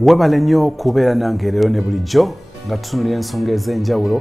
webale nnyo okubeera nange leero ne bulijjo nga tutunulira ensonga ez'enjawulo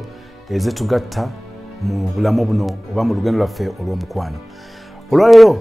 ezitugatta mu bulamu buno oba mu lugendo lwaffe olw'omukwano. Olwaleero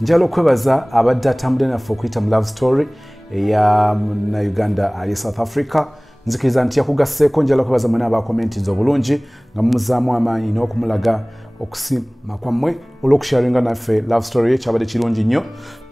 njala okwebaza abadde atambudde naffe okuyita mu love story eya munauganda ali south africa. Nzikiriza nti yakugasseeko njala okwebaza mwena abakomentinze obulungi nga mumuzaamu amaanyi n'okumulaga okusima kwammwe olw'okusharinga naffe love story ekyabadde kirungi nnyo.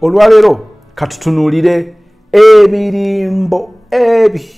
Olwaleero katutunuulire ebirimbo ebi.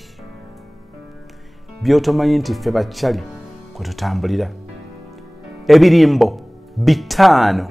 Byotomanyi nti ffe bakyali kwetutambulira ebirimbo bitaano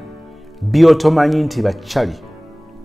byotomanyi nti bakyali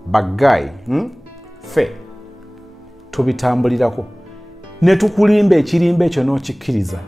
bagayi hmm? ffe tubitambulirako. Ne tukulimba ekirimba ekyo n'okikkiriza.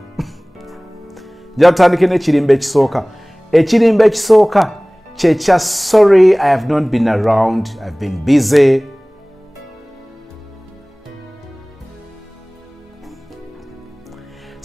Nja tutandike n'ekirimba ekisooka. Ekirimba ekisooka kyekya sorry i have not been around. Ive been busy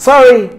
sorry.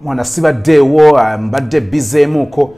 Mwana sibaddeewo mbadde bizeemuuko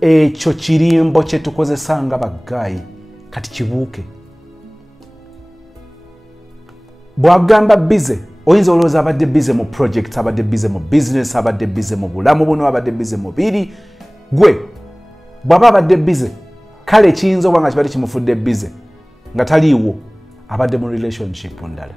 ekyo kirimbo kyetukozesa nga bagaayi kati kibuuke. Bwagamba bize oyinza olowooza abadde bize mu project abadde bize mu bizinesi abadde bize mu bulamu buno abadde bize mu biri? Gwe bw'aba abadde bize kale kiyinza oba nga kibadde kimufudde bize nga taliiwo abadde mu relationship ndala.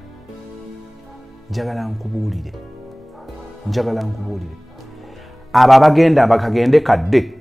Njagala nkubuulire njagala nkubuulire. Abo abagenda abakagende kadde.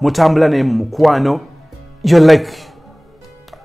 Mutambula naye mu mukwano. You're like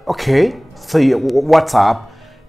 okay so what's up?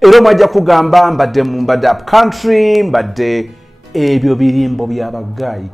Era omwajja kugamba mbadde mbadde up country mbadde ebyo birimbo byabagaayi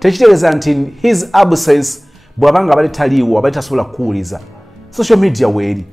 tekitegeeza nti his absence bw'aba nga bali taliiwo abali tasobola kuwuliza. Social media weeri.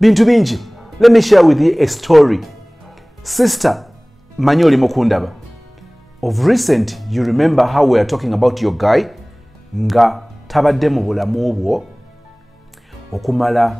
Bintu bingi. Let me share with you a story. Sister manyi oli mukundaba of recent you remember how we are talking about your guy? Nga tabadde mu bulamu bwo okumala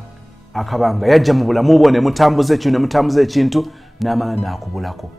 akabanga. Yajja mu bulamu bwo nemutambuza ekintu nemutambuza ekintu n'amala n'akubulako.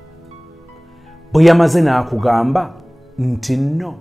Bwe yamaze n'akugamba nti nno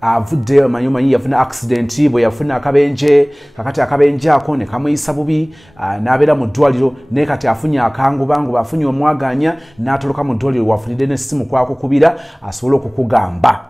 avudde omanyi omanyi yafuna accident bwe yafuna akabenje kakati akabenje ako ne kamuyisa bubi n'abeera mu ddwaliro naye kati afunye akangubanguba afunye omwaganya n'atoloka mu ddwaliro wafunidde n'essimu kwakukubira asobole okukugamba.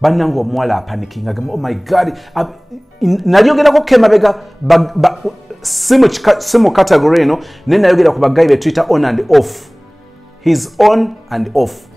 Bannanga omuwala apanikinga gamba oh my god nalyogerako kemabega si mu category eno naye nayogera ku bagayi betuyita on and off. His on and off.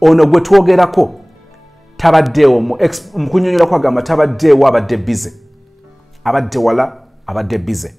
Ono gwe twogerako tabaddeewo mukunyonyola kwagamba tabaddeewo abadde bize abadde wala abadde bize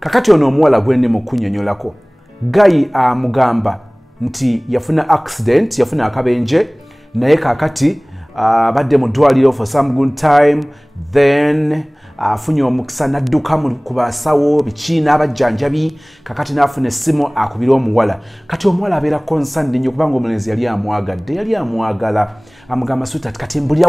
kakati ono omuwala gwendi mukunyonyolako gayi amugamba nti yafuna accident yafuna akabenje naye kakati abadde uh, mu ddwaliro for some good time then afunye omukisa nadduka ku basawo biki n'abajjanjabi kakati n'afuna essimu akubira omuwala. Kati omuwala abeera concerned nnyo kubanga omulenzi yali amwagadde yali amwagala. Amugamba sutat kati mbulira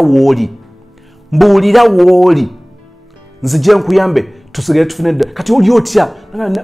wooli mbuulira wooli nzije nkuyambe tusigale tufune dda. Kati oli otya?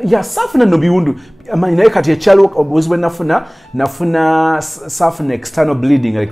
Yasaafuna no biwundu. Amanyi naye kati ekyalo obuzi bwe nafuna nafuna saafuna external bleeding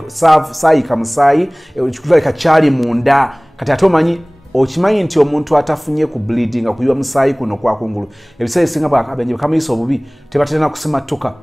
saayika musaayi ekikutulabika kyali munda. Kati ate omanyi okimanyi nti omuntu atafunye ku bleeding akuyiwa musaayi kuno kwakungulu ebiseera ebisinga bwakabenje bakamuyisa obubi tebatera kusimattuka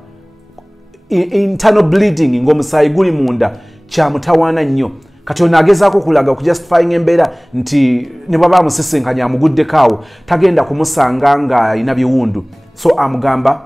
internal bleeding ngaomusaayi guli munda kyamutawaana nnyo. Kati ono agezaako okulaga okujustifying embeera nti ne bwaba amusisinkanya amuguddeko awo tagenda kumusanga nga alina biwundu so amugamba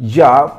uh,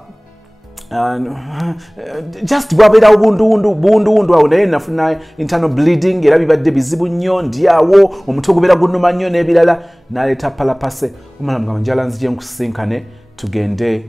just bwabeerawo bunduwundu awo. Naye nafuna internal bleeding era bibadde bizibu nnyo ndi awo. Omutwe gubeera gunuma nnyo n'ebirala naleeta palapase. Omala mugamba njala nzije nkusisinkane tugende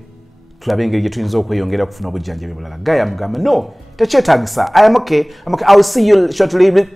tulabe engeri gye tuyinza okweyongera okufuna obujjanjabi bulala gaya amugamba no tekyetagisa. I am okay. I'm okay. I'll see you shortly.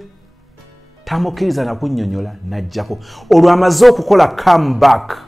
Tamukkiriza nakunnyonnyola najjako. Olwo amaze okukola comeback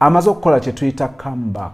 amaze okukola kye tuyita comeback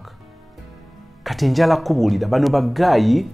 kati njala kubuulira bano bagaayi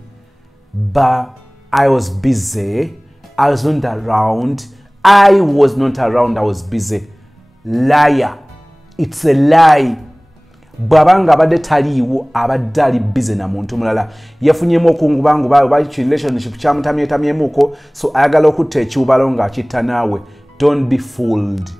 ba i was busy i was not around i was not around i was busy. Liar. It's a lie. Bw'aba nga abadde taliiwo abadde ali bize na muntu mulala. Yafunyemu okungubanguba oba kirelationship kyamutamyetamyemuko so ayagala okutta ekiwubalo ng'akitta naawe. Don't be fooled.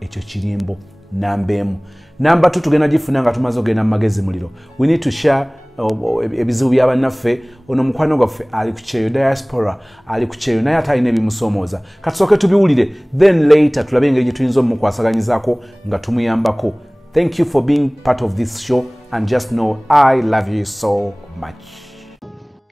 Ekyo kirimbo namba emu namba tu tugenda gifuna nga tumaze okgenda mu magezi muliro. We need to share uh, ebizibu bya bannaffe. Ono mukwano gwaffe ali ku kyeyo diaspora ali ku kyeyo naye ate alina ebimusoomooza katusooke tubiwulire then later tulabe engeri gye tuyinza omumukwasaganyizaako nga tumuyambako. Thank you for being part of this show and just know i love you so much.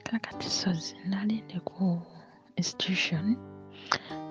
Kakati sozi nali ndi ku institution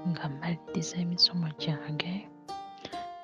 nga mmaliriza emisomo gyange.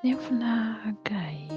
Nenfuna gayi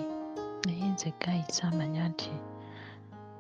naye nze gayi saamanya nti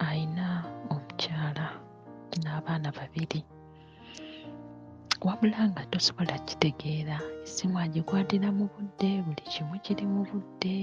ayina omukyala n'abaana babiri. Wabula nga tosobola kitegeera essimu agikwatira mu budde buli kimu kiri mu budde.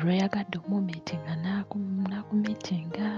Lweyagadde omumiitinga n'akumiitinga.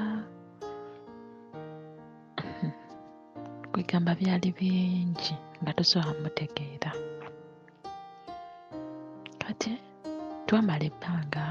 Kwegamba byali bingi nga tosobola mutegeera kati twamala ebbanga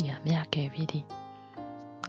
lya myaka ebiri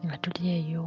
nga tuli eyo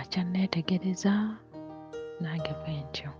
akyanneetegereza nange bwe ntyo.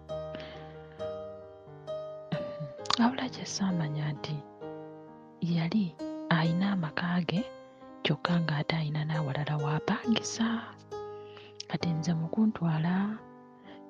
Wabula kyesaamanya nti yali ayina amaka ge kyokka ng'ate ayina n'awalala waapangisa kati nze mu kuntwala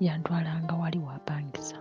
yantwalanga wali waapangisa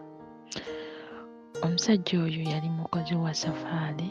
omusajja oyo yali mukozi wa safaari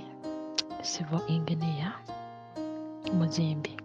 civil engineer muzimbi.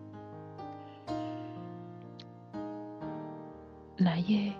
Naye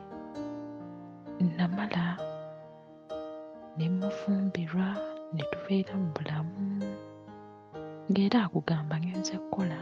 namala ne mufumbirwa ne tubeera mu bulamu ng'era akugamba ngenze kukola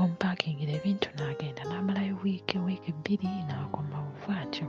omupakingira ebintu n'agenda n'amalayo wiiki wiiki bbiri n'akomawo bw'atyo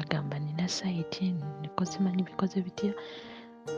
agamba nina sayiti niko simanyi bikoze bitya?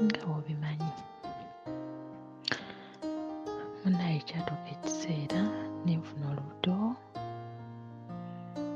Nga bwobimanyi munaye kyatuuka ekiseera nenfuna olubuto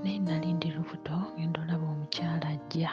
naye nali ndi lubuto ngenda olaba omukyala ajja.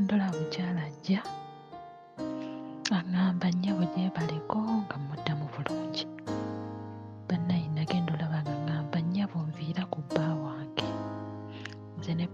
Ndolaba omukyala ajja aŋŋamba nnyabo gyebaleko nga muddamu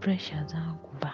ne puresure zankuba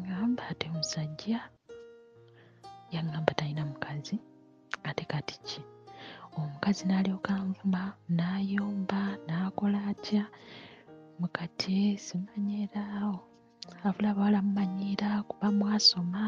ŋŋamba ate musajja yaŋŋamba talina mukazi ate kati ki omukazi n'alyoka nvuma n'ayomba n'akola atya mukati simanyiira abula bawala mumanyiira kuba mwasoma.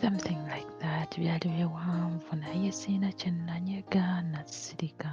Something like that. Byali byewanvu naye siina kyenanyega nasirika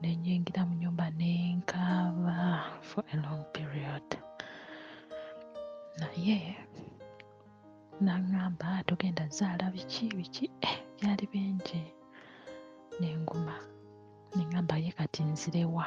nenkaaba nenyingira mu nyumba nenkaaba for a long period. Naye naŋŋamba togenda zaala biki biki? Eh, byali bingi. Nenguma neŋŋamba ye kati nzirewa.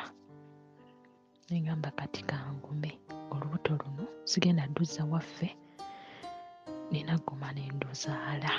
Neŋŋamba kati kangume. Olubuto luno sigenda dduza waffe nina guma nenduzaala.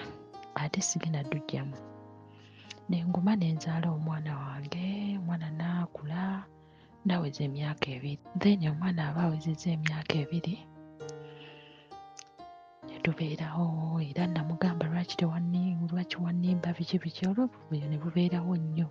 Ate sigenda dujjamu nenguma nenzaala omwana wange omwana naakula naweza emyaka ebiri. Then omwana aba awezezza emyaka ebiri netubeerawo era namugamba lwaki lwaki wanimba biki biki? Olwobuvuyo ne bubeerawo nnyo.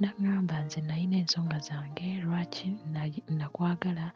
Naŋŋamba nze nalina ensonga zange lwaki na- nakwagala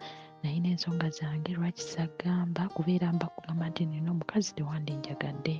nalina ensonga zange lwaki sagamba kubeera mbakugamba nti nina omukazi tewandinjagadde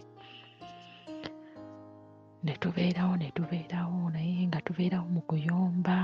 netubeerawo netubeerawo naye nga tubeerawo mu kuyomba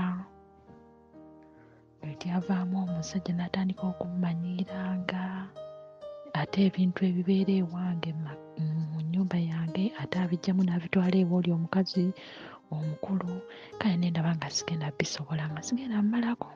etyavaamu omusajja n'atandika okumumanyiiranga ate ebintu ebibeera ewange mu nnyumba yange ate abijjamu n'abitwala ewa oli omukazi omukulu kale nendaba nga sigenda bisobola nga sigenda mmalako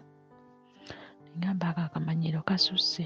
ngamba ako akamanyiiro kasusse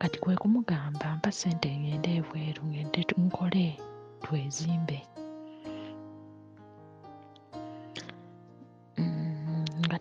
kati kwe kumugamba mpa sente ngende ebweru ngende nkole twezimbe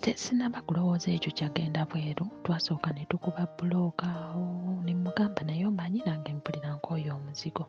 Tesinaba kulowooza ekyo kyagenda bweru. Twasooka ne tukuba bulooka awo ne mugamba naye omanyi nange mpulira nkooyo omuzigo.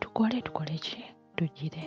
Tukole tukole ki? Tugire.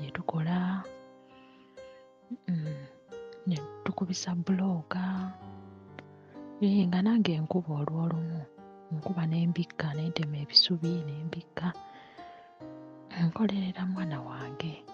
Ne tukola mm, ne tukubisa bulooka Eh, nga nange enkuba olwolumu nkuba nembikka nentema ebisubi nembikka. Nkolerera mwana wange.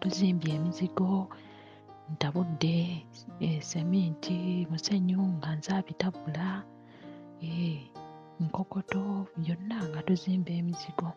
Tuzimbye emizigo ntabudde eh, seminti musenyu nga nze abitabula ee nkokoto byonna nga tuzimba emizigo.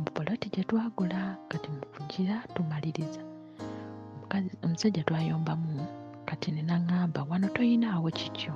Mu poloti gye twagula kati mu kugira tumaliriza. Omusajja twayombamu kati nenaŋŋamba wano toyinaawo kikyo?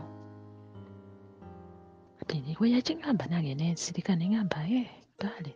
Kati we yakigamba nange nensirika neŋŋamba e kale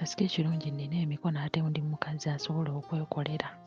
asika ekirungi nina emikono ate ndi mukazi asobola okwekolera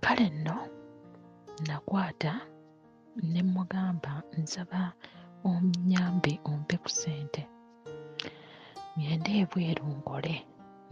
kale nno nakwata ne mugamba nsaba onyambe ompe ku ssente. Ngende ebweru nkole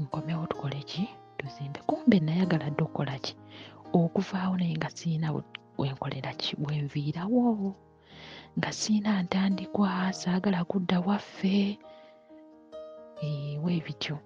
nkomewo tukole ki? Tuzimbe. Kumbe nayagala dde okukola ki? Okuvaawo naye nga siina we- wenkolera ki? Wenviirawo nga siina ntandikwa saagala kudda waffe. Ewe bityo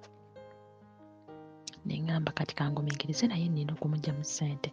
neŋŋamba kati kangumiikirize naye nina okumugya mu ssente.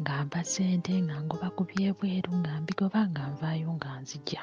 Nga mpa ssente nga ngoba ku byebweru nga mbigoba nga nvaayo nga nzija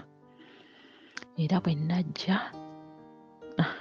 era bwe najja ah,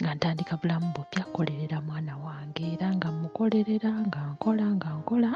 nga ntandika bulamu bupya kukolerera mwana wange. Era nga mukolerera nga nkola nga nkola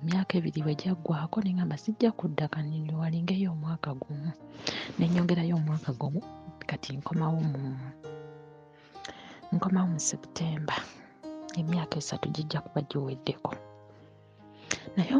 emyaka ebiri bwe gyaggwako neŋŋamba sijja kudda kanini walingeyo omwaka gumu. Nenyongerayo omwaka gumu kati nkomawo mu nkomawo mu seputemba emyaka esatu gijja kuba giweddeko naye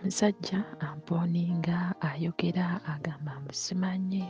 omusajja ampooninga ayogera agamba mbu simanye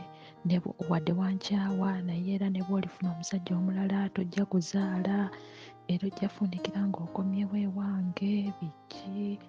wadde wankyawa naye era ne bwolifuna omusajja omulala tojja kuzaala era ojja fuunikira ng'okomyewo ewange biki?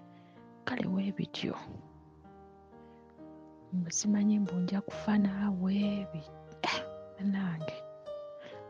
Kale wee bityo? Mbu simanyi mbu nja kufa naawe eh, nange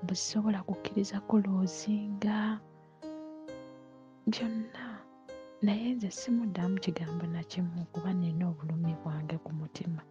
mbu sisobola kukkiriza kuloozinga byonna naye nze simuddamu kigambo nakimu kuba nina obulumi bwange ku mutima.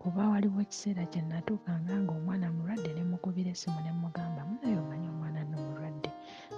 Kuba waliwo ekiseera kye natuukanga ng'omwana mulwadde ne mukubira essimu ne mugamba munaye omanyi omwana no mulwadde?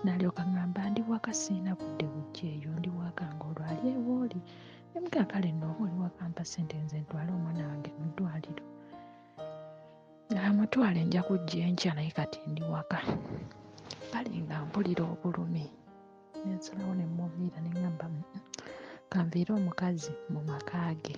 N'alyoka ngamba ndi waka siina budde bujja eyo ndi waka ng'olwali ewa oli nemuga kale nno oba oli waka mpa ssente nze ntwale omwana wange mu ddwaliro amutwale nja kujja enkya naye kati ndi waka. Kale nga mpulira obulumi. Nensalawo ne muviira ne ŋŋamba "Mm, kanviire omukazi mu maka ge.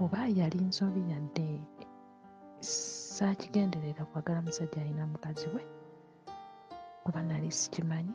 Oba yali nsobi yadde saakigenderera kwagala musajja alina mukazi we? Kuba nali sikimanyi?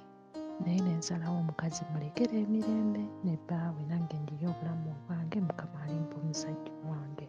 Naye nensalawo omukazi mulekera emirembe ne bbaawe nange ndiyo obulamu obwange mukama alimpa omusajja wange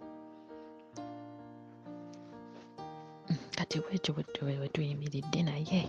kati bwekyo bwe we tuyimiridde naye?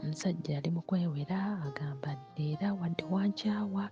Omusajja yali mu kwewera agamba era wadde wankyawa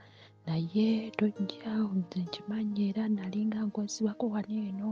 naye tojja nze nkimanyi era nalinga nkwesibako wano eno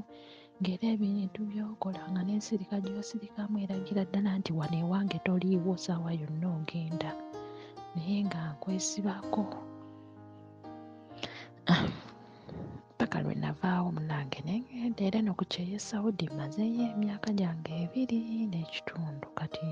ng'era ebintu byokola nga n'ensirika gy'osirikamu eragira ddala nti wano ewange toliiwo saawa yonna ogenda naye nga nkwesibako Paka lwe navaawo munange neŋŋenda era eno ku kyeya sawudi mazeeyo emyaka gyange ebiri n'ekitundu kati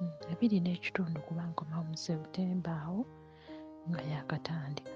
mm, ebiri n'ekitundu kuba nkomawo mu sebutemba awo nga yakatandika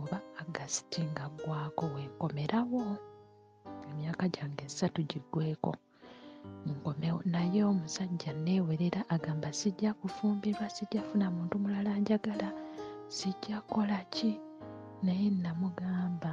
oba agasiti nga ggwako wenkomerawo emyaka gyange esatu giggweko nkomewo naye omusajja neewerera agamba sijja kufumbirwa sijja funa muntu mulala njagala sijja kukola ki? Naye namugamba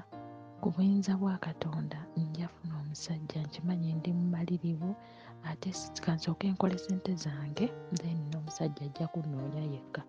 ku buyinza bwa katonda njafuna omusajja nkimanyi ndi mumalirivu ate kansooke nkole sente zange then n'omusajja ajja kunoonya yekka.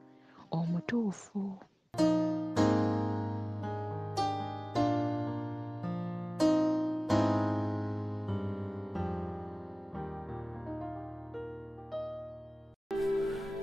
Omutuufu.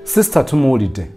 Sisita tumuwulidde.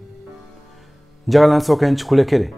Njagala nsooke nkikulekere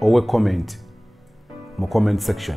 owe comment mu comment section.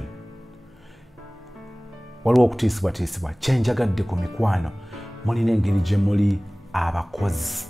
Waliwo okutiisibwatiisibwa kyenjagadde ku mikwano. Mulina engeri gye muli abakozi.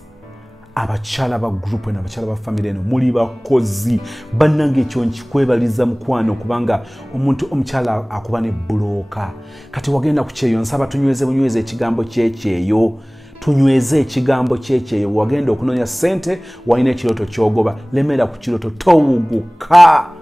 Abakyala ba gurupu eno abakyala ba famire eno muli bakozi. Bannange ekyo nkikwebaliza mukwano kubanga omuntu omukyala akuba ne bulooka kati wagenda ku kyeyo nsaba tunyweze bunyweze ekigambo kyekyeyo. Tunyweze ekigambo kyekyeyo. Wagenda okunoonya sente walina ekirooto kyogoba. Lemera ku kirooto towuguka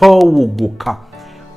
towuguka.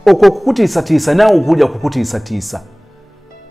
Okwo kukutiisatiisa naawe okujja kukutiisatiisa.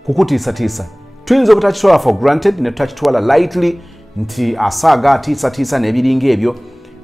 Kukutiisatiisa. Tuyinza obutakitwala for granted ne tutakitwala lightly nti asaaga atiisatiisa n'ebiringa ebyo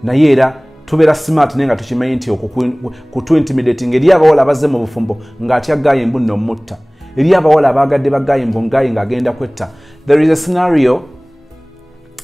naye era tubeera smart naye nga tukimanyi nti okutuintimidating eri abawala abazze mu bufumbo ng'atya gayimbu nno mutta eri abawala abagadde bagayimbu ngayi ng'agenda kwetta. There is a scenario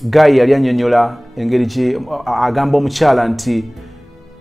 gayi yali anyonyola engeri agamba omukyala nti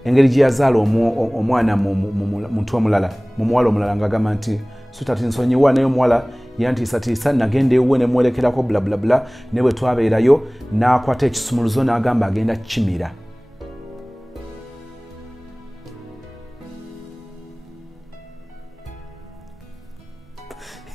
engeri gye yazaala omwana muntu omulala mu muwala omulala ng'agamba nti sutati nsonyiwa naye omuwala? Yantiisatiisa nagenda ewuwe ne mwolekerako bulabulabula ne bwe twabeerayo n'akwata ekisumuluzo n'agamba agenda kimira.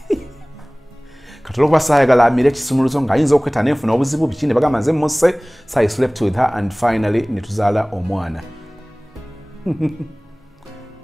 Katola okuba saayagala amire ekisumuluzo ng'ayinza okweta nenfuna obuzibu biki ne bagamba nze musse so i slept with her and finally ne tuzaala omwana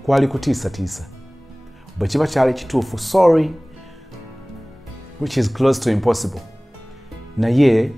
kwali kutiisatiisa bwe kiba kyali kituufu sorry which is close to impossible. Naye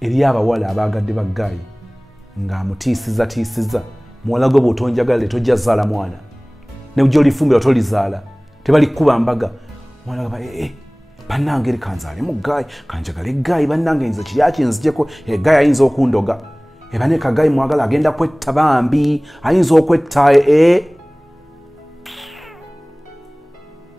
eri abawala abagadde baggayi ng'amutiisizatiisiza muwala gwe bw'otonjagala tojja zaala mwana. Ne gyolifumbira tolizaala tebalikuba mbaga mwana gaba ee eh, bannange eri kanzaalemu gaayi kanjagala egaayi bannange nze kiri akinzijeko egaayi ayinza okundoga eba ne kagaayi mwagala agenda kwetta bambi ayinza okwetta ee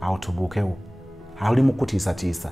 awo tubuukewo. Ali mukutiisatiisa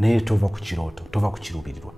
naye tova ku kirooto tova ku kirubirirwa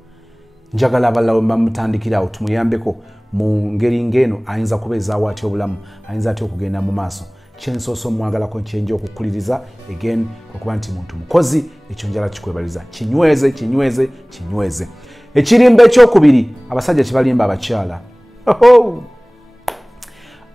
njagala abalala bamutandikirawo tumuyambeko mu ngeri ng'eno ayinza kubeezaawo atya obulamu ayinza atya okugenda mu maaso. Kyensoose omwagalako nkyenja okukuliriza again okuba nti muntu mukozi ekyo njala kikwebaliza. Kinyweze kinyweze kinyweze ekirimba ekyokubiri abasajja kibalimba abakyala.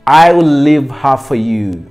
I will live her for you.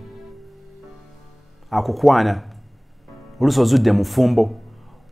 Akukwana. Olusi ozudde mufumbo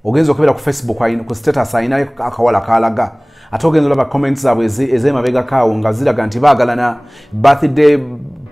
ogenza okubeera ku facebook ku status ayinayo akawala kalaga ate ogenza olaba comment zaabwe ezemabegakaawo nga ziraga nti baagalana birthday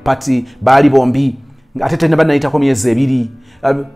party baali bombi. Ate tena banayitako myezi ebiri. Um,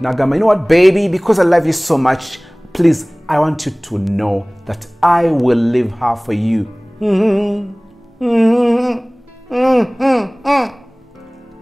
nagamba you know what baby? Because i love you so much please i want you to know that i will live her for you.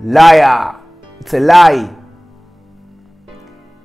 Liar. It's a lie.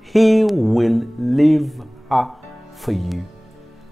He will live her for you.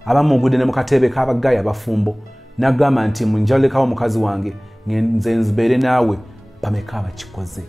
Abamugudde ne mukatebe kabagayi abafumbo nagamba nti munjalekawo mukazi wange nze nzibeere naawe bameka abakikoze.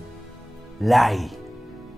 Lie.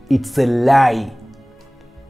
Its a lie.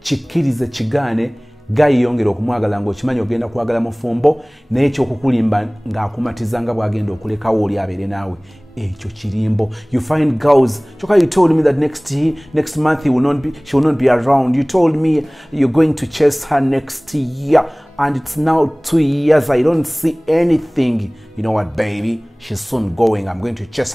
Kikkirize kigaane gayiyongera okumwagala ngaokimanyi ogenda kwagala mufumbo naye ekyokukulimba ng'akumatiza nga bwagenda okulekawo oli abeere naawe ekyo kirimbo. You find girls choka you told me that next year, next month will not be, she will not be around. You told me you're going to chase her next year and it's now two years i don't see anything. You know what baby? She's soon going. I'm going to chase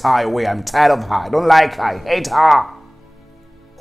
her away. I'm tired of her. I don't like her. I hate her.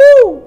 Ooh,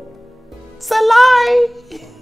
it's a lie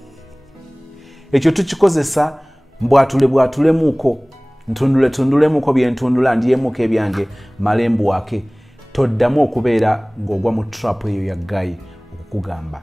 ekyo tukikozesa mbwatule bwatulemuuko ntundule tundulemuko byentundula ndyemuko ebyange malembu wake toddamu okubeera ng'ogwa mu trap eyo ya gayi okukugamba.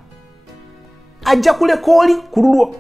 Ajja kuleka oli ku lulwo.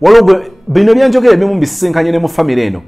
Waliwo bino byenjogera ebimu bisisinkanye ne mu famire eno.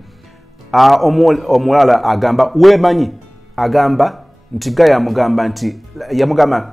Omuwala agamba weemanyi? Agamba nti gayi amugamba nti yamugamba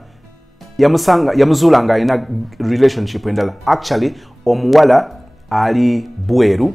yamuzuula nga alina relationship endala. Actually omuwala ali bweru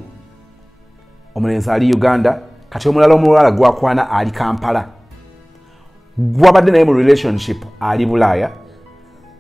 omulenzi ali uganda kati omulala omulwala gwakwana ali kampala. Gwabadde naye mu relationship ali bulaaya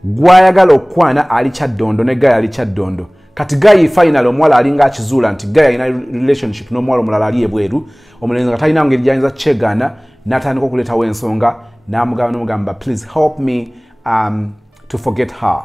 gwayagala okukwana ali kyaddondo ne gaya ali kyaddondo. Kati gayi final omuwala alinga akizuula nti gaya alina relationship n'omuwala omulala ali ebweru omulenzi nga talina ngeri gyayinza kyegaana n'atandika okuleetawo ensonga n'amugamba nomugamba please help me um, to forget her.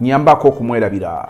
Nyambako okumwerabira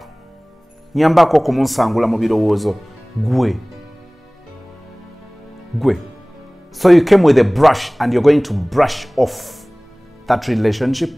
nyambako okumunsangula mu birowoozo. Gwe. Gwe. So you came with a brush and you're going to brush off that relationship?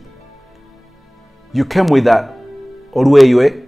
You came with a olweywe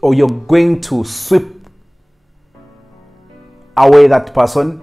or you're going to sweep away that person?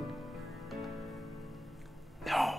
No.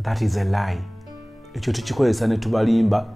That is a lie ekyo tukikozesa ne tubalimba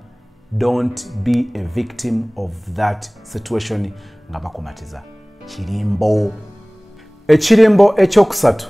don't be a victim of that situation nga bakumatiza. Kirimbo. Ekirimbo ekyokusatu.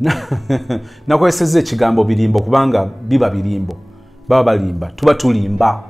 Nakozeseza ekigambo birimbo kubanga biba birimbo. Baba balimba tuba tulimba.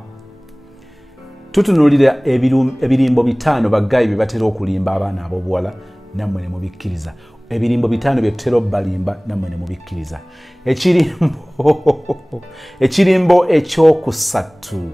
Tutunulira ebirimbo bitaano bagayi bye batera okulimba abaana ab'obuwala nammwe ne mubikkiriza ebirimbo bitaano bye tutera obbalimba nammwe ne mubikkiriza. Ekirimbo ekirimbo ekyokusatu.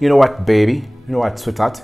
You know what baby? You know what sweetheart?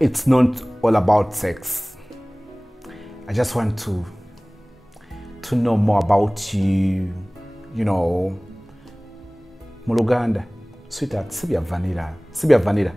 It's not all about sex. I just want to to know more about you you know. Mu luganda sweetheart si bya vanira si bya vanira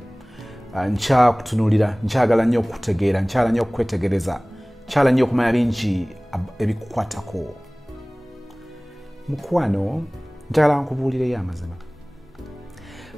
uh, nkyakutunulira nkyagala nnyo okukutegeera nkyala nnyo okukwetegereza nkyala nnyo okumanya bingi ebikukwatako. Mukwano njagala nkubuulireyo amazima.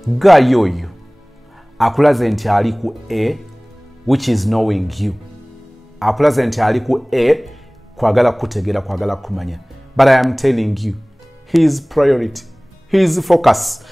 Gayo oyo akulaze nti ali ku a which is knowing you. Akulaze nti ali ku a kwagala kukutegeera kwagala kumanya but i am telling you his priority his focus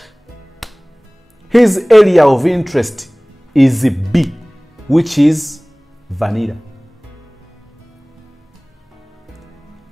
his area of interest is b which is vanilla.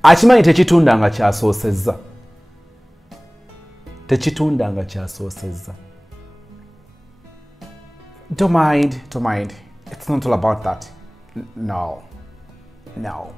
Akimanyi tekitunda nga kyasoosezza tekitunda nga kyasoosezza don't mind don't mind. It's not all about that. No. No.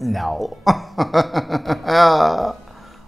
No.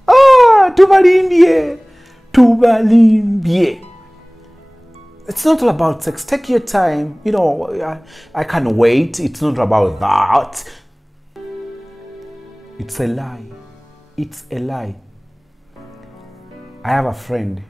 Ah, tubalimbye. Tubalimbye it's not all about sex. Take your time. You know I, I can wait. It's not about that. It's a lie. It's a lie. I have a friend.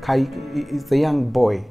Kai is a young boy.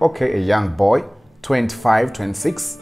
Okay a young boy 25 26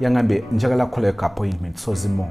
yangambye njagala kukoleka appointment so zimo.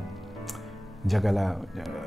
Njagala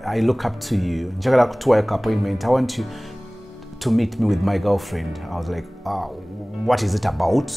uh, i look up to you. Njagala kutuwayoko appointment. I want you to meet me with my girlfriend. I was like uh, what is it about?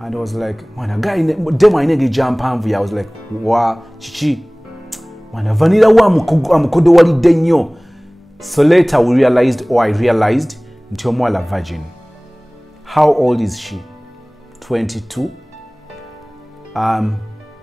And i was like mwana guy demo ayina engeri gyampanvu i was like wa kiki mwana vanirawo amukodo walidde nnyo. So later we realized or i realized nti omuwala virgin. How old is she? 22 um,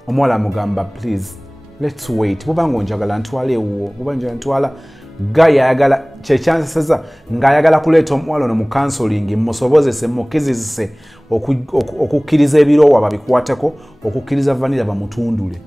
omuwala mugamba, please let's wait. Bwoba njagala ntwala guy ayagala kyekyanseseza ng'ayagala kuleeta omuwala ono mu kansoling musobozese mukizizise oku- oku- okukkiriza ebiroowa babikwateko okukkiriza vanira bamutundule.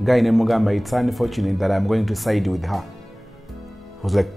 Guy nemugamba its unfortunate that i'm going to side with her. Was like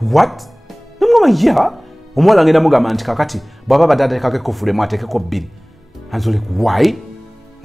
what? Nemugamba ya omuwala ngenda mugamba nti kakati bwaba badde ateekako ekufulemu ateekeko bbiri. Anz like why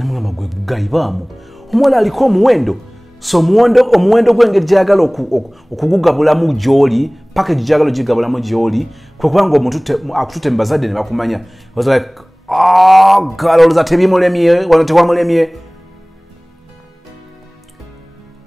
nemugamba gwe gayibaamu. Omuwala aliko omuwendo so omuwendo omuwendo gwengeri gyayagala oku- oku- okugugabulamu gyoli package gyagala ogigabulamu gyoli kwe kubanga omuntu te- akutute mu bazadde ne bakumanya. Like "Ah, gala olowooza tebimulemye wano tewamulemye.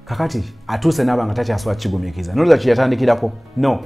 Kakati atuuse naaba nga takyasobola kukigumiikiriza nolowooza kyeyatandikirako no.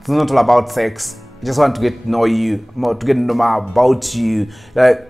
It's not all about sex. I just want to get to know you to get to know about you. Like,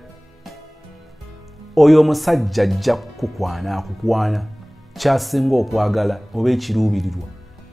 oyo omusajja ajja kukukwana akukwana kyasinga okwagala oba ekiruubirirwa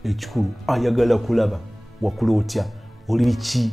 ekikulu ayagala kulaba wakula otya? Oli biki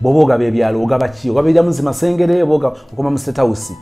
bwoba ogaba ebyalo ogaba ki? Ogabiramu zimasengere oba okoma mu state house?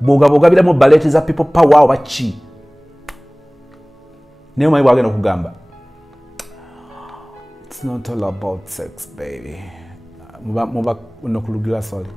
Bwogaba ogabiramu baleti za people power oba ki? Naye omanyi bwagenda okugamba it's not all about sex baby. Muba nokulugira sorry.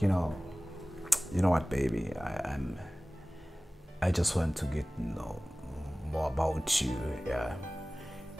You know you know what baby? I, I'm I just want to get to know more about you yeah.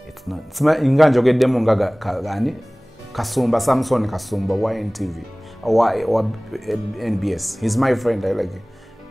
It's not sima nga njogeddemu nga ga- ka- gani? Kasumba samson kasumba wa ntv wa, nbs he's my friend i like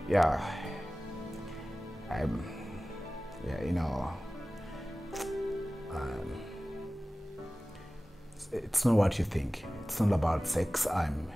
yeah. I'm, yeah you know um, it's not what you think. It's not about sex. I'm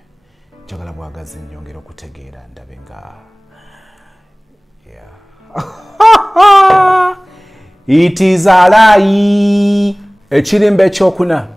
njagala bwagazi nyongera okutegeera ndabe nga it is a lie. Ekirimba ekyokuna.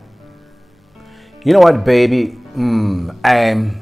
You know what baby? Mm, I'm,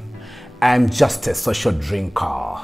i'm just a social drinker.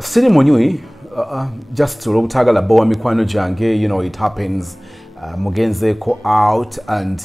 Siri munywi uh, uh, just olwobutagala bowa mikwano gyange you know it happens. Uh, mugenzeeko out and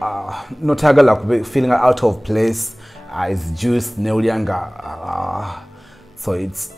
uh, notagala kube feeling out of place uh, is juice newulya nga uh, so its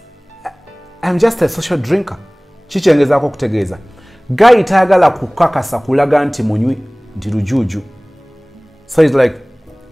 i'm just a social drinker. Kikyengezaako okutegeeza gayi tayagala kukakasa kulaga nti munywi nti lujuuju so its like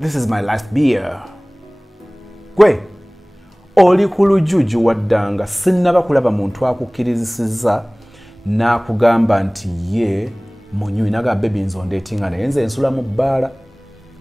this is my last beer. Gwe oli ku lujuuju waddanga sinnaba kulaba muntu akukkirizisiza n'akugamba nti ye munywi nagamba bebi nze ondeetinga naye nze ensula mu bbaala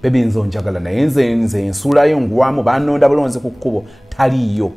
bebi nze onjagala naye nze nze ensulayo ngwamu bannonda bulonzi ku kkubo taliiyo.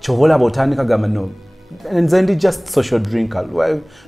Kyova olaba otandika gamba no nze ndi just social drinker.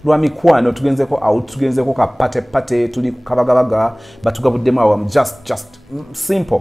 Lwa- mikwano tugenzeko out tugenzeko kapatepate tuli kukabagabaga batugabuddemu I'm just just mm, simple.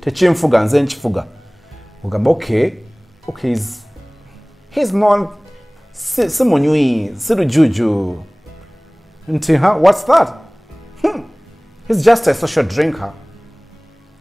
Tekinfuga nze nkifuga. Ogamba okay okay he's, he's not si, si munywi si lujuju nti huh, what's that? Hmm. he's just a social drinker.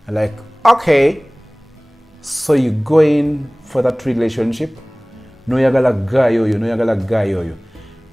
Like okay. So you go in for that relationship? Noyagala gayi oyo noyagala gayi oyo.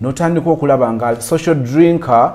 Notandika okulaba nga social drinker?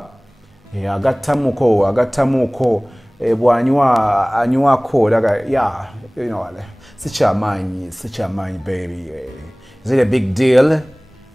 E, agattamuko agattamuko e, bwanywa anywako laga ya you know, sikyamaanyi sikyamaanyi baby. Eh, is it a big deal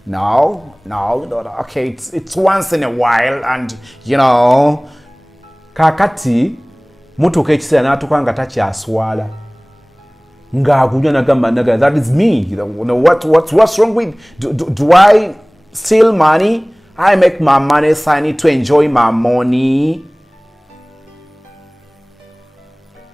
no no no. okay it's, it's once in a while and you know kakati mutuuka ekiseera n'atuuka nga takyaswala ng'akunywa nagamba naga that is me you know, what, what, what's wrong with do, do, do i steal money? I make my money so i need to enjoy my money.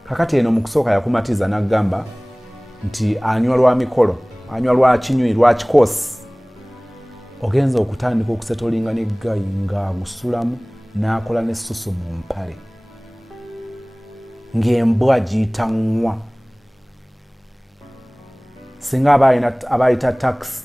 Kakati eno mu kusooka yakumatiza n'agamba nti anywa lwa mikolo anywa lwa kinywi lwa kikosi ogenza okutandika okusetolinga neggayi ng'agusulamu n'akola n'essusu mu mpale. Ng'embwa giyita nwa singa aba alina- aba ayita taxi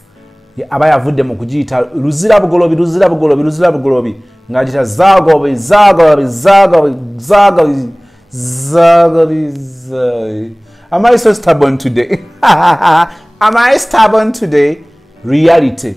aba yavudde mu kugiyita luzira bugolobi luzira bugolobi luzira bugolobi ng'agiyita zagobi zagobi zagobi zagobi zagobi zagobi am i so stubborn today? Am i stubborn today? Reality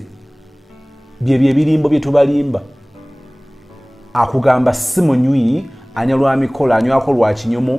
byebyo ebirimbo bye tubalimba. Akugamba si munywi anya lwa mikolo anywako lwa kinyomo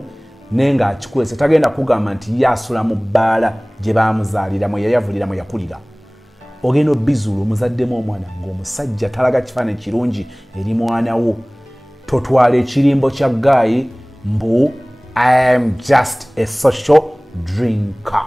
naye ng'akikwese tagenda kugamba nti ye asula mu bbaala gye baamuzaaliramu yayavuliramu yakulira ogenda obizuula omuzaddemu omwana ng'omusajja talaga kifaananyi kirungi eri mwana wo. Totwala ekirimbo kya gaayi mbu i am just a social drinker.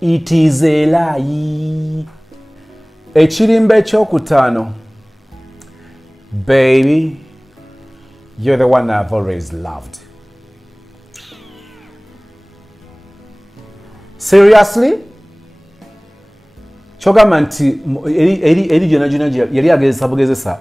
It is a lie ekirimba ekyokutaano. Baby you're the one i've always loved. Seriously? Kyogamba nti eri- gyona gyona yali agezesa bugezesa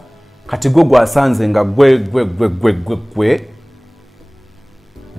kati gwe gwasanze nga gwe gwe gwe gwe gwe gwe.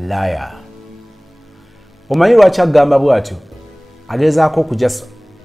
Laya omanyi lwaki agamba bw'atyo? Agezaako okuja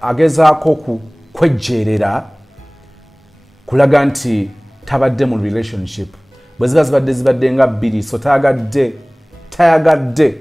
agezaako ku- kwejjeerera kulaga nti tabadde mu relationship. Bwe ziba zibadde zibadde nga bbiri so tayagadde tayagadde.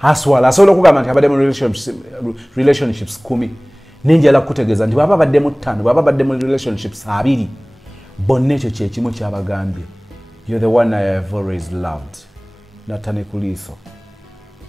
Aswala asobola okugamba nti abadde mu relationships- kumi. Nenjala kutegeeza nti bwaba baddemu ttaano bwaba badde mu relationships abiri bonna ekyo kyekimu kyabagambye. You're the one i have always loved. Natane ku liiso.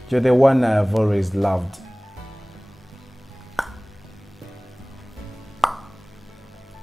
You're the one i have always loved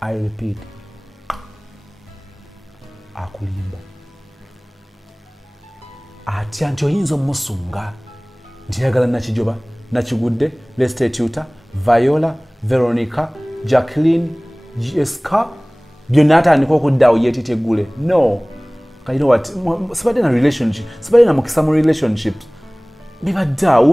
i repeat akulimba. Atya nti oyinza omusunga? Nti yagala nakijoba nakigudde lestetuta viola veronica jacqueline jessica byonna atandika okuddaawo yeetitegule no. What? Mu- sibadde na relationship sibadde na mukisa mu relationships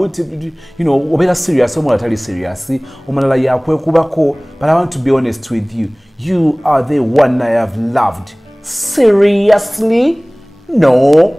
ti- you know obeera serious omulala tali serious omulala yakwekubako but i want to be honest with you. You are the one i have loved. Seriously? No.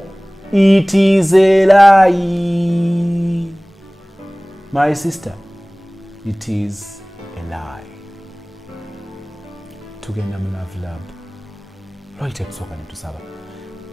It is a lie. My sister it is a lie. Tugenda mu love lab. Lwaki tetusooka netusaba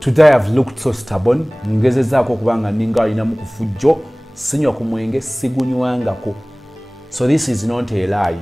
today i've looked so stubborn. Ngezezaako okubanga ninga alinamu ku fujjo. Sinywa ku mwenge sigunywangako. So this is not a lie.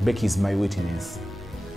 Beck is my witness.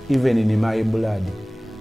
Even in my blood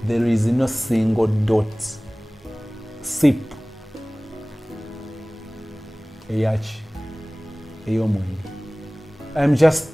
there is no single dot sip eyaki ey'omwenge. I'm just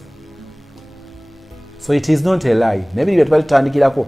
so it is not a lie. Naye biri bye tuba tutandikirako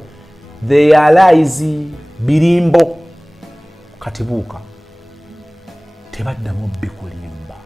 they alise birimbo kati buuka tebaddamu bikulimba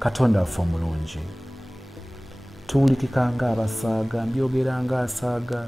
katonda waffe omulungi. Tuwulikika nga abasaaga mbyogera nga asaaga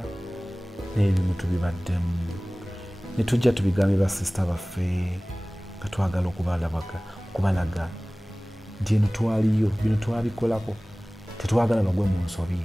n'ebimu tubibaddemu. Ne tujja tubigambe basisita baffe nga twagala okubalaga. Nti eno twaliyo bino twabikolako. Tetwagala bagwe mu nsobi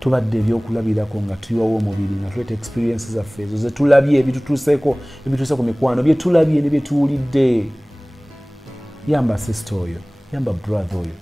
tubadde ebyokulabirako nga tuyiwawo omubiri nga tuleeta experiensi zaffe ezo zetulabye ebitutuuseko ebituuse ku mikwano byetulabye ne byetuwulidde yamba sisita oyo yamba brother oyo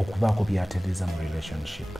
okubaako byatereeza mu relationship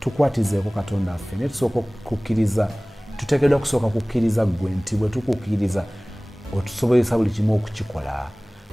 tukwatizeeko katonda affe naye tusooka okukkiriza tuteekeddwa kusooka kukkiriza gwe nti bwe tukukkiriza otusobozesa buli kimu okukikola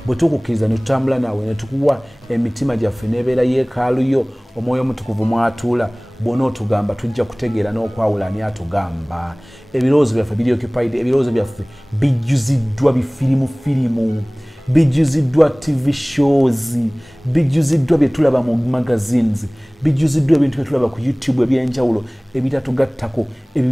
bwe tukukkiriza ne tutambula naawe ne tukuwa emitima gyaffe n'ebeera yeekaalu yo omwoyo omutukuvu mwatuula bwona otugamba tujja kutegeera n'okwawula ani atugamba. Ebirowoozo byaffe biri occupied ebirowoozo byaffe bijjuziddwa bifirimu firimu bijjuziddwa tv shows bijjuziddwa byetulaba mu magazines bijjuziddwa ebintu byetulaba ku youtube ebyenjawulo ebitatugattako ebyo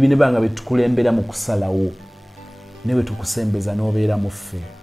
binebanga byetukulembera mu kusalawo ne bwe tukusembeza n'obeera mu ffe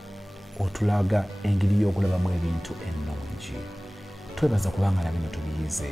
otulaga engeri y'okulabamu ebintu ennungi. Twebaza kubanga na bino tubiyize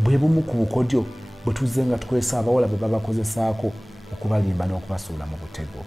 bwe bumu ku bukodyo bwe tuzze nga tukozesa abawala bwe babakozesaako okubalimba n'okubasuula mu butego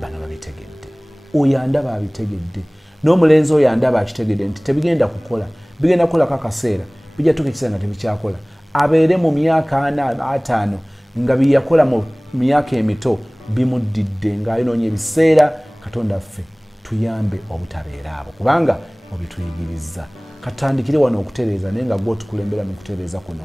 bano babitegedde. Oyo andaba abitegedde n'omulenzi oyo andaba akitegedde nti tebigenda kukola bigenda kukolako akaseera bijja tuka ekiseera nga tebikyakola. Abeere mu myaka ana ataano nga byeyakola mu myaka emito bimuddidde ng'ayonoonya ebiseera katonda ffe tuyambe obutabeera abo kubanga obituyigiriza. Katandikire wano okutereeza naye nga gwe otukulembera mu kutereeza kuno.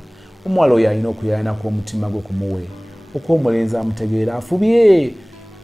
Omuwala oyo alina okuyayanako omutima gwe kumuwe okw'omulenzi amutegeera afubye!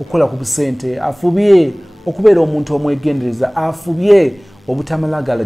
Okukola ku busente afubye! Okubeera omuntu omwegendereza afubye! Obutamalagala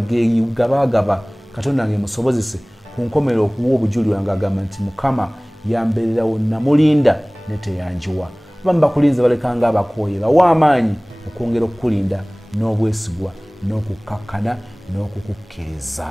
gabagaba katonda nga emusobozese ku nkomero okuwa obujulirwa nga agamba nti mukama yambeererawo namulinda ne teyanjiwa. Abamu bakulinza balekanga abakooye bawa amaanyi okwongera okukulinda n'obwesigwa n'okukkakkana n'okukukkiriza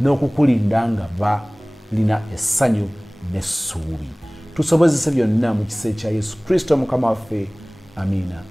n'okukulinda nga balina essanyu n'essuubi. Tusobozese byonna mu kisa ekya yesu kristo mukama waffe. Amiina.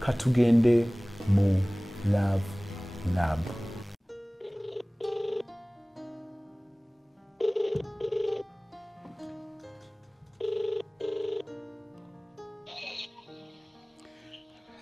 Katugende mu love lab.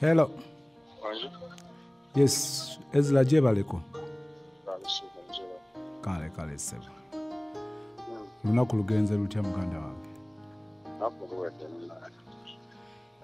Hello yes ezra gyebaleko kale kale sebo olunaku lugenze lutya muganda wange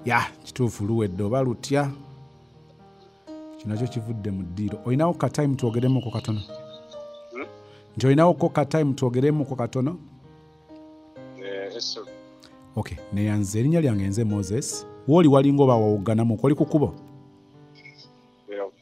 ya kituufu luwedde oba lutya kinakyo kivudde mu ddiiro olinawo katime twogeremuko katono nti olinawoko katime twogeremuko katono ok neyanze erinnya lyange nze moses. Wooli walinga oba wawoganamuko oli ku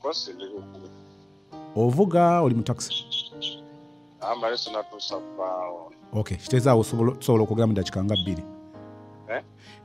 kubo ovuga oli mu taxi. Ok kiteeza tusobola okwogeramu eddakiika nga bbiri.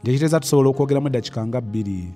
Nti ekiteeza tusobola okwogeramu eddakiika nga bbiri.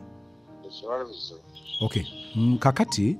Ok mm, kakati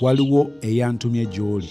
waliwo eyantumye gy'oli.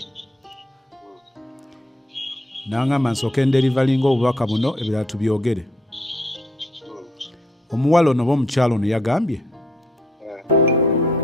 Naŋamba nsooka enderivalinga obubaka buno ebirala tubyogere. Omuwala ono oba omukyalo ono yagambye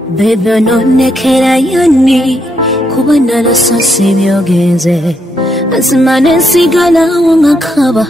bebe ononekerayo nni kuba nalososi byogenze. Mazima nensigalawo ngakaba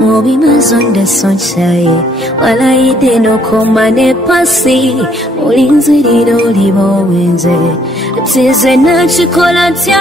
mu bibazo ndesoncaye walayidde nokoma ne pasi. Olinzirira oliba owenze tize nakikola tya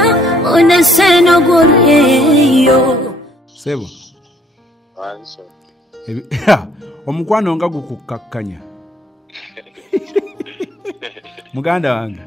onesenogolyeyo sebo. Ebi- omukwano nga gukukkakkanya muganda wange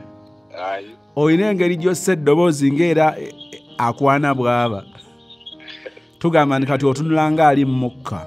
olina engeri gyossa eddoboozi ngaera eh, eh, akwana bw'aba. Tugamba nti kati otunula nga ali mu mukka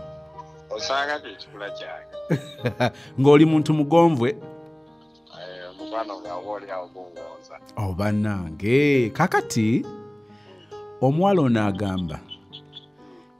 ng'oli muntu mugonvwe Eh, omukwano nga oba oliawo gungonza oba nange kakati omuwala ono agamba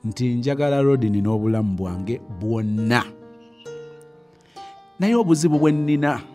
nti njagala rodini n'obulamu bwange bwonna. Naye obuzibu bwe nnina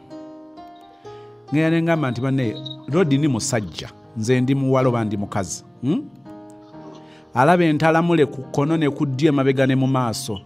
ŋŋenda ne ŋŋamba nti banne rodini musajja nze ndi muwala oba ndi mukazi hmm? alaba entalamule ku kkono ne ku ddyo emabega ne mu maaso.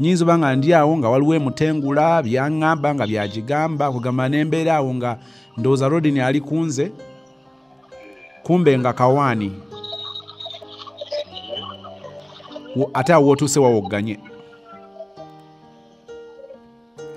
Nyinza oba nga ndi awo nga waliwo emutengula byaŋŋamba nga byagigamba kugamba nembeera awo nga ndowooza rodini ali ku nze? Kumbe nga kawaani? Ate awo wootuuse wawogganye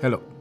hello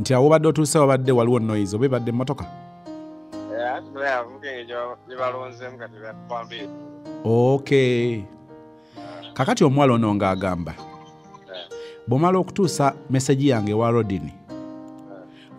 nti awo obadde otuuse wabadde waliwo noise oba ebadde emmotoka batwambire okay. Kakati omuwala ono ng'agamba bw'omala okutuusa meseji yange ewa rodini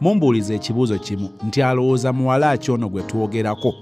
mumbuuliza ekibuuzo kimu nti alowooza muwala ki ono gwe twogerako?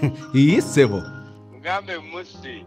Ii sebo. Mugambe musi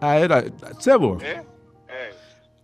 Ah, era sebo. Eh? Eh.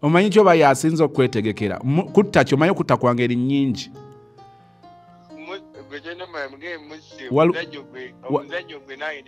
Omanyi kyoba yasinza okwetegekera. Kutta kyo omanyi okutta kwa ngeri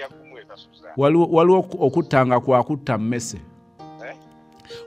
kumwesasuza waliwo waliwo oku- okuttanga kwa kutta mmese. Eh?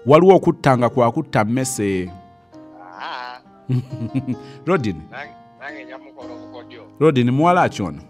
waliwo okuttanga kwa kutta mmese. Ah, obukodyo. Rodini muwala ki ono?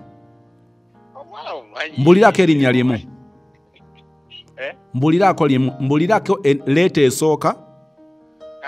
Omwana omumanyi. Mbulirako erinnya limu. Eh? mbulirako limu mbulirako leeta esooka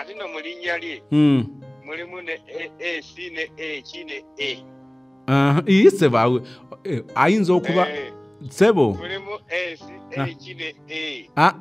kati no mu linnya lye Mm. mulimu ne A- ac ne eki ne e Aha, ii sebo awe- eh, ayinza okuba Eh, sebo? mulimu ac Ah. eki ne e Ah,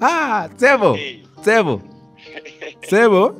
ah, sebo sebo. Sebo?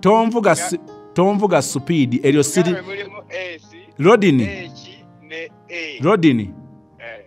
Tonvuga tonvuga supiidi eryo siri rodini. Rodini. Eh.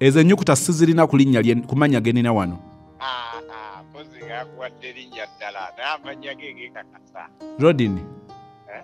ezo ennyukuta sizirina ku linnya kumanya genina wano. Ah, ah, mpozi ngaakuwadde erinnya ddala naye amannya ge gekakasa rodini Eh?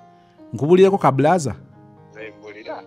nkubulireko kabulaza zembulira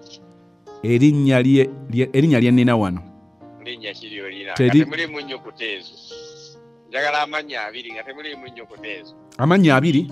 erinnya lye nnina wano. Linnya kiri olina. Temulimu nnyukuta ezo. Njagala amannya abiri nga temulimu nnyukuta ezo. Amannya abiri?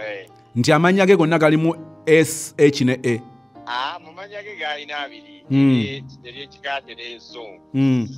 Eh. nti amannya ge gonna galimu s h ne e Ah, mu mannya ge gaalina abiri. Mm. Eri- eryekika kye n'ensonga Mm.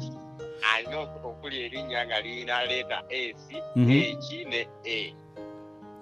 Alina ok- okuli erinnya nga lirina leeta s Mhm. eki ne e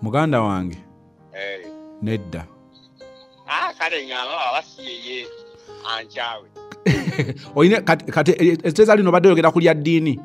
muganda wange Eh. nedda. Ah, kale ngamba abasiyeye ankyawe. Oyine kati kati eteeza lino obadde oyogera ku lya ddiini?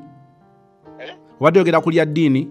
Eh? obadde oyogera ku lya ddiini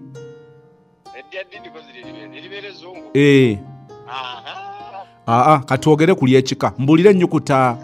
aa kati ogere ku lyekika mbulira ennyukuta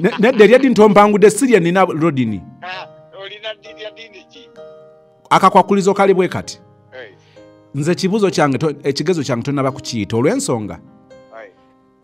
nedda eryeddiini tompangudde si lye nina rodini akakwakulizo kali bwe kati. Nze ekibuuzo kyange ekigezo kyange tonaba kukiyita olw'ensonga.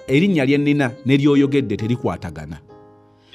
Erinnya lye nnina neryoyogedde terikwatagana.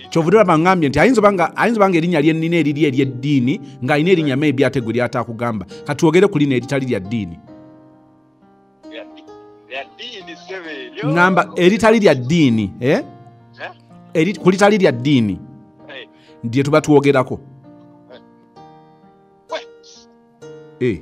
Kyovudde olaba ŋŋambye nti ayinza oba nga- ayinza oba nga erinnya lye nnina eriri eryeddiini ng'alina erinnya maybe ate gwe lyataakugamba kati wogere ku lino eritali lya ddiini. Ŋŋamba eritali lya ddiini eh? Eh? Eri- ku litali lya ddiini Eh, ndye tuba twogerako Eh.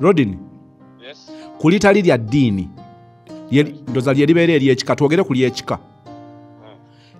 rodini yes. ku litali lya ddiini ndoza lye libeera eryekika twogere ku lyekika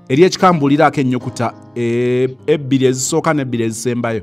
eryekika mbuliraako ennyukuta eh, ebbiri ezisooka n'ebbiri ezisembayo.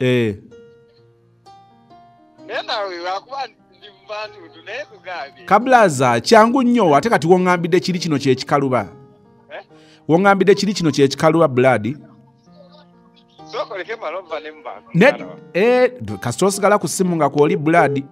Eh. naye naawe lwakuba bantu naye kugambye kabulaza kyangu nnyo ate kati woŋŋambidde kiri kino kyekikaluba Eh? woŋŋambidde kiri kino kyekikaluba buladi eh, kasita osigala ku ssimu nga kwoli buladi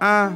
ah.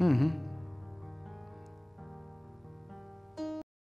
Mhm.